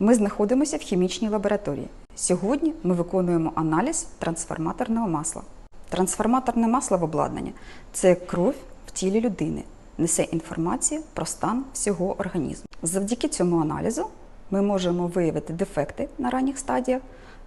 Ми знаходимося в хімічній лабораторії. Сьогодні ми виконуємо аналіз трансформаторного масла. Трансформаторне масло в обладнанні це кров в тілі людини, несе інформацію про стан всього організму. Завдяки цьому аналізу ми можемо виявити дефекти на ранніх стадіях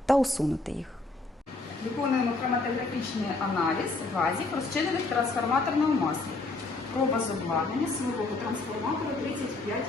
та усунути їх. Виконуємо хроматографічний аналіз газів, розчинених в трансформаторному маслі. Проба з обладнання свого трансформатора 35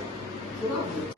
кг.